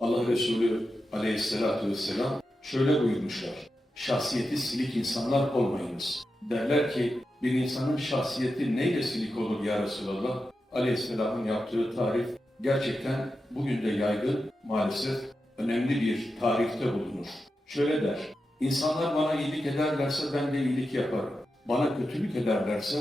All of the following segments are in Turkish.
Allah Resulü aleyhissalatü vesselam şöyle buyurmuşlar. Şahsiyeti silik insanlar olmayınız. Derler ki bir insanın şahsiyeti neyle silik olur ya Resulallah? Aleyhisselamın yaptığı tarif gerçekten bugün de yaygın maalesef önemli bir tarifte bulunur. Şöyle der, insanlar bana iyilik ederlerse ben de iyilik yaparım. Bana kötülük ederlerse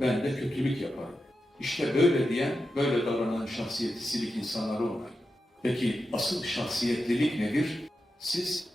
ben de kötülük yaparım. İşte böyle diyen, böyle davranan şahsiyeti silik insanlar olmayın. Peki asıl şahsiyetlilik nedir? Siz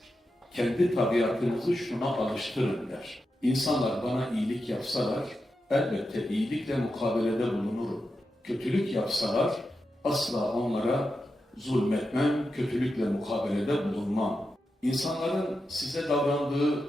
kendi tabiatınızı şuna alıştırın der. İnsanlar bana iyilik yapsalar, elbette iyilikle mukabelede bulunurum. Kötülük yapsalar, asla onlara zulmetmem, kötülükle mukabelede bulunmam. İnsanların size davrandığı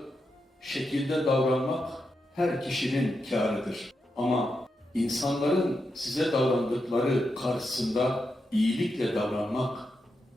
şekilde davranmak her kişinin kârıdır. Ama insanların size davrandıkları karşısında iyilikle davranmak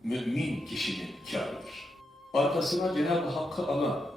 mümin kişinin kârıdır. Arkasına Cenab-ı Hakk'ı alan,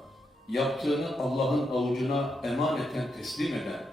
yaptığını Allah'ın avucuna emaneten teslim eden,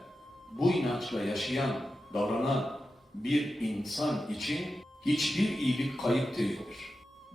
bu inançla yaşayan, davranan bir insan için hiçbir iyilik kayıp değildir.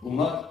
Bunlar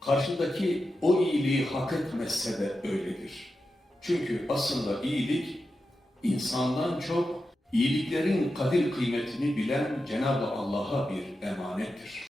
karşıdaki o iyiliği hak etmezse de öyledir. Çünkü aslında iyilik insandan çok iyiliklerin kadir kıymetini bilen Cenab-ı Allah'a bir emanettir.